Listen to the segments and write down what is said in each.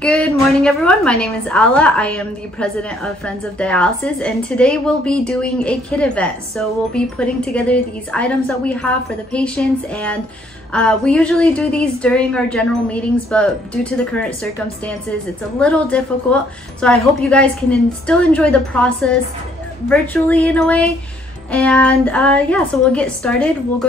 Good morning everyone, my name is Alaa. I am the president of Friends of Dialysis and today we'll be doing a kit event. So we'll be putting together these items that we have for the patients and uh, we usually do these during our general meetings but due to the current circumstances it's a little difficult. So I hope you guys can still enjoy the process virtually in a way. And uh, yeah, so we'll get started. We'll go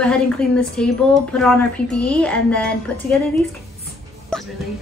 ahead and clean this table, put on our PPE and then put together these kits. Really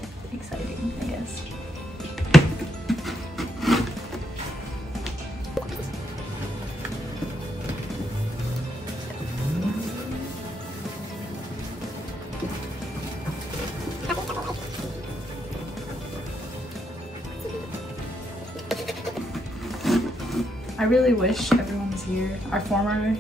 I really wish everyone was here. Our former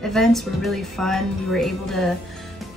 events were really fun. We were able to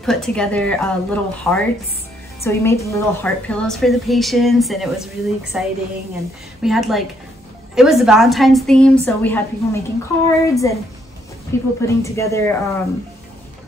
put together uh, little hearts. So we made little heart pillows for the patients and it was really exciting. And we had like, it was a Valentine's theme. So we had people making cards and people putting together um,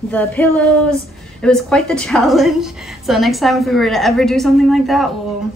the pillows. It was quite the challenge. So next time if we were to ever do something like that, we'll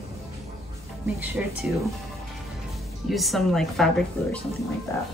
make sure to use some like fabric glue or something like that.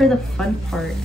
For the fun part.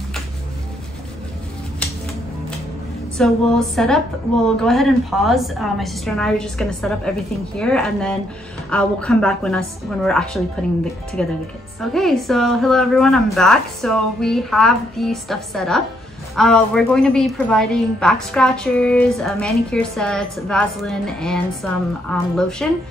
So we'll set up, we'll go ahead and pause. Uh, my sister and I are just gonna set up everything here and then uh, we'll come back when us when we're actually putting the, together the kits. Okay, so hello everyone, I'm back. So we have the stuff set up. Uh, we're going to be providing back scratchers, uh, manicure sets, Vaseline, and some um, lotion.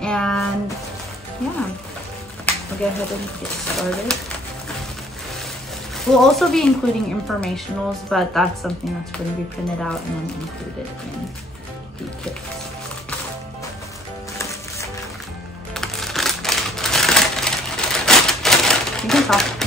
And yeah, we'll go ahead and get started. We'll also be including informationals, but that's something that's going to be printed out and then included in the kits. You can talk.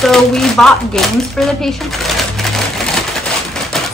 So we bought games for the patients.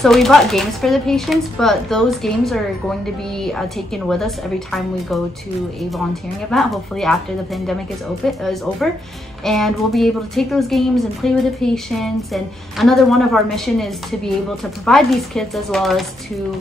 So we bought games for the patients, but those games are going to be uh, taken with us every time we go to a volunteering event, hopefully after the pandemic is, open, is over. And we'll be able to take those games and play with the patients. And another one of our mission is to be able to provide these kids as well as to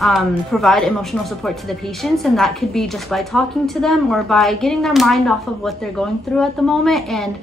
um, provide emotional support to the patients. And that could be just by talking to them or by getting their mind off of what they're going through at the moment and,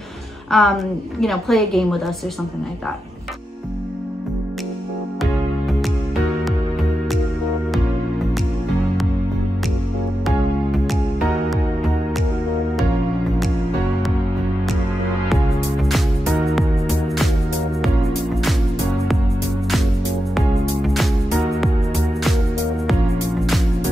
um, you know, play a game with us or something like that.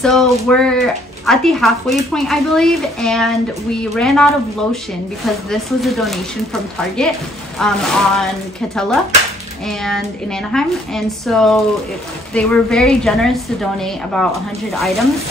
So we're at the halfway point, I believe, and we ran out of lotion because this was a donation from Target um, on Katella and in Anaheim. And so it, they were very generous to donate about 100 items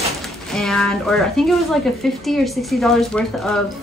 and, or I think it was like a 50 or $60 worth of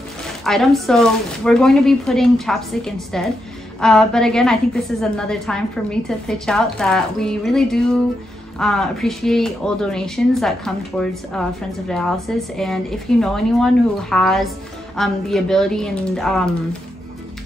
items. So we're going to be putting chapstick instead. Uh, but again, I think this is another time for me to pitch out that we really do uh, appreciate all donations that come towards uh, Friends of Dialysis. And if you know anyone who has um, the ability and um,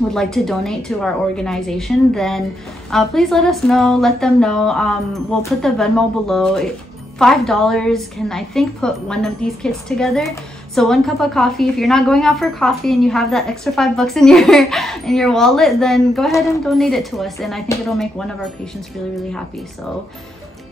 would like to donate to our organization, then uh, please let us know, let them know. Um, we'll put the Venmo below. $5 can, I think, put one of these kits together. So one cup of coffee. If you're not going out for coffee and you have that extra five bucks in your in your wallet, then go ahead and donate it to us. And I think it'll make one of our patients really, really happy. So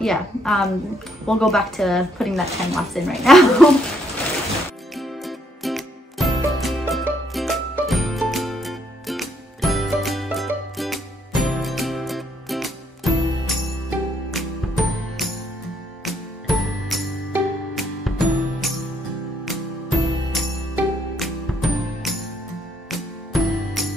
yeah, um, we'll go back to putting that time lapse in right now.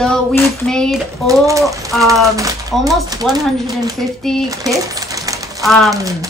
So we've made all um, almost 150 kits. Um,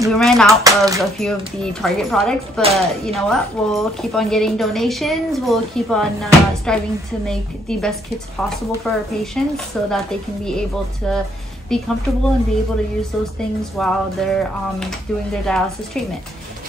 we ran out of a few of the Target products, but you know what? We'll keep on getting donations. We'll keep on uh, striving to make the best kits possible for our patients so that they can be able to be comfortable and be able to use those things while they're um, doing their dialysis treatment.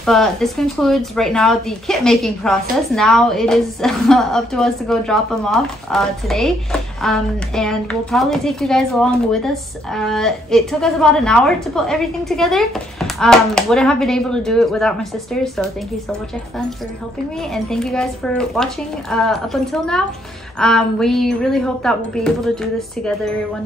But this concludes right now the kit making process. Now it is up to us to go drop them off uh, today. Um, and we'll probably take you guys along with us. Uh, it took us about an hour to put everything together. Um, wouldn't have been able to do it without my sisters. So thank you so much, Xan, for helping me. And thank you guys for watching uh, up until now. Um, we really hope that we'll be able to do this together one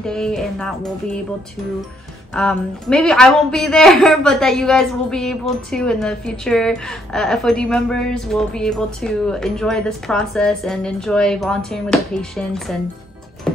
day and that we'll be able to um, maybe I won't be there, but that you guys will be able to in the future uh, FOD members will be able to enjoy this process and enjoy volunteering with the patients and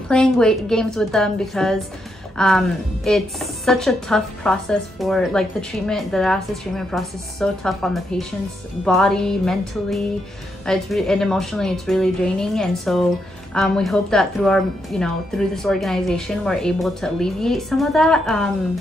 playing games with them because um, it's such a tough process for like the treatment, the dialysis treatment process is so tough on the patient's body, mentally, it's and emotionally it's really draining and so um, we hope that through our, you know, through this organization, we're able to alleviate some of that. Um,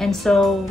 and so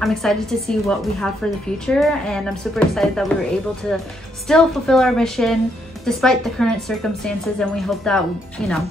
I'm excited to see what we have for the future. And I'm super excited that we were able to still fulfill our mission despite the current circumstances. And we hope that, you know,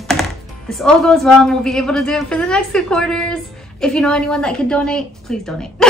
this all goes well and we'll be able to do it for the next two quarters. If you know anyone that could donate, please donate.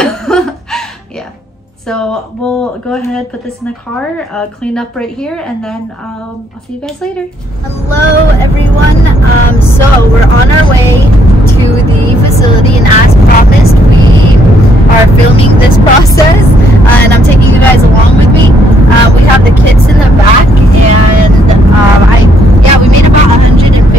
yeah. So we'll go ahead, put this in the car, uh, clean up right here, and then um, I'll see you guys later. Hello, everyone. Um, so we're on our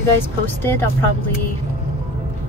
you guys posted. I'll probably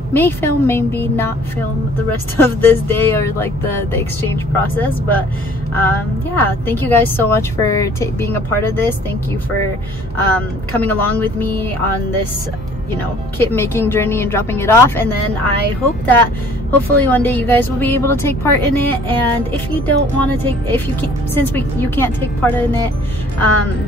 may film maybe not film the rest of this day or like the the exchange process but um, yeah thank you guys so much for being a part of this thank you for um, coming along with me on this you know kit making journey and dropping it off and then I hope that hopefully one day you guys will be able to take part in it. And if you don't want to take if you can't since we you can't take part in it um,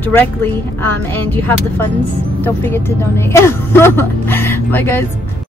directly um, and you have the funds don't forget to donate. Bye guys